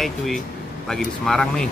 Hai cuy, lagi di Semarang nih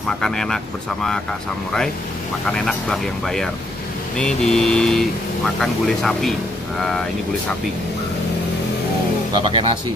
Makan enak bersama Kak Samurai Makan enak bang yang bayar Ini di makan gulai sapi nah, Ini gulai sapi Oh, gak pakai nasi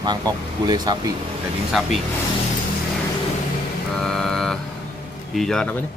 Mangkok gulai sapi, daging sapi Eh, Di jalan apa nih?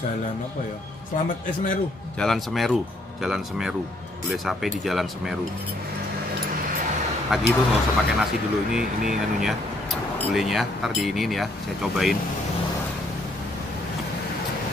Jalan apa ya? Selamat eh Semeru. Jalan Semeru, Jalan Semeru. Gulai sapi di Jalan Semeru. Pagi itu nggak usah pakai nasi dulu. Ini ini anunya, gulainya. Ntar di ini ya, saya cobain.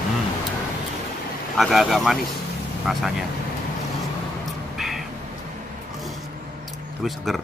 Hmm. Agak-agak manis rasanya. Tapi seger.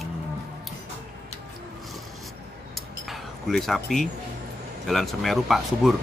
Hmm. Gulai sapi, Jalan Semeru Pak Subur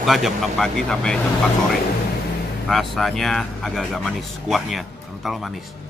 buka jam 6 pagi sampai jam 4 sore rasanya agak-agak manis kuahnya kental manis.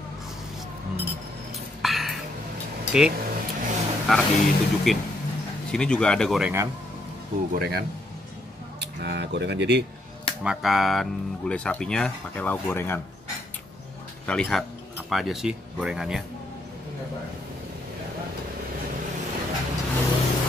Oke. Ntar ditunjukin. Sini juga ada gorengan. Tuh gorengan. Nah gorengan. Jadi makan gulai sapinya pakai lauk gorengan. Kita lihat apa aja sih gorengannya.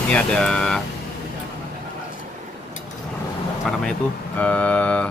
Ini ada apa namanya itu? Eh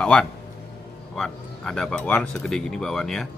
bakwan. Bakwan. Ada bakwan segede gini bakwannya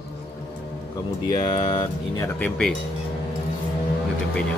kemudian ini ada tempe. Ini tempenya.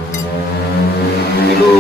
Itu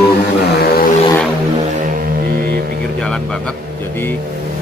di pinggir jalan banget jadi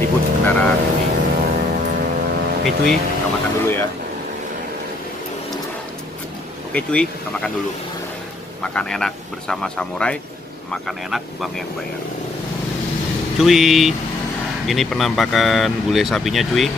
ribut kendaraan ini. Oke cuy kita makan dulu ya. Oke cuy kita makan dulu. Makan enak bersama samurai makan enak bang yang bayar. Cuy ini penampakan gulai sapinya cuy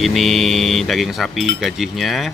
ini daging sapi gajihnya.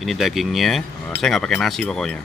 Ini dagingnya. Oh, saya nggak pakai nasi pokoknya.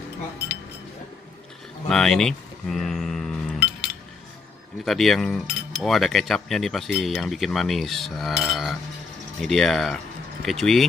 Nah ini. Hmm, ini tadi yang oh ada kecapnya nih pasti yang bikin manis. Nah, ini dia. Oke cuy.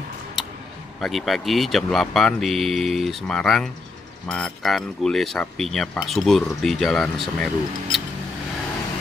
Pagi-pagi jam 8 di Semarang makan gulai sapinya Pak Subur di Jalan Semeru.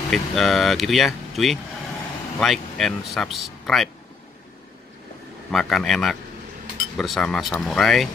Oke, eh, gitu ya, cuy. Like and subscribe. Makan enak bersama samurai,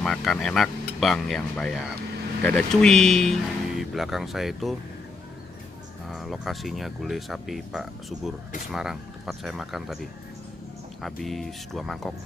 makan enak bang yang bayar. Dadah cuy. Di belakang saya itu eh, lokasinya gulai sapi Pak Subur di Semarang, tempat saya makan tadi. Habis dua mangkok.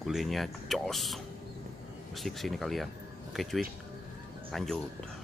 Gulainya jos. Mesti ke sini kalian. Oke cuy, lanjut.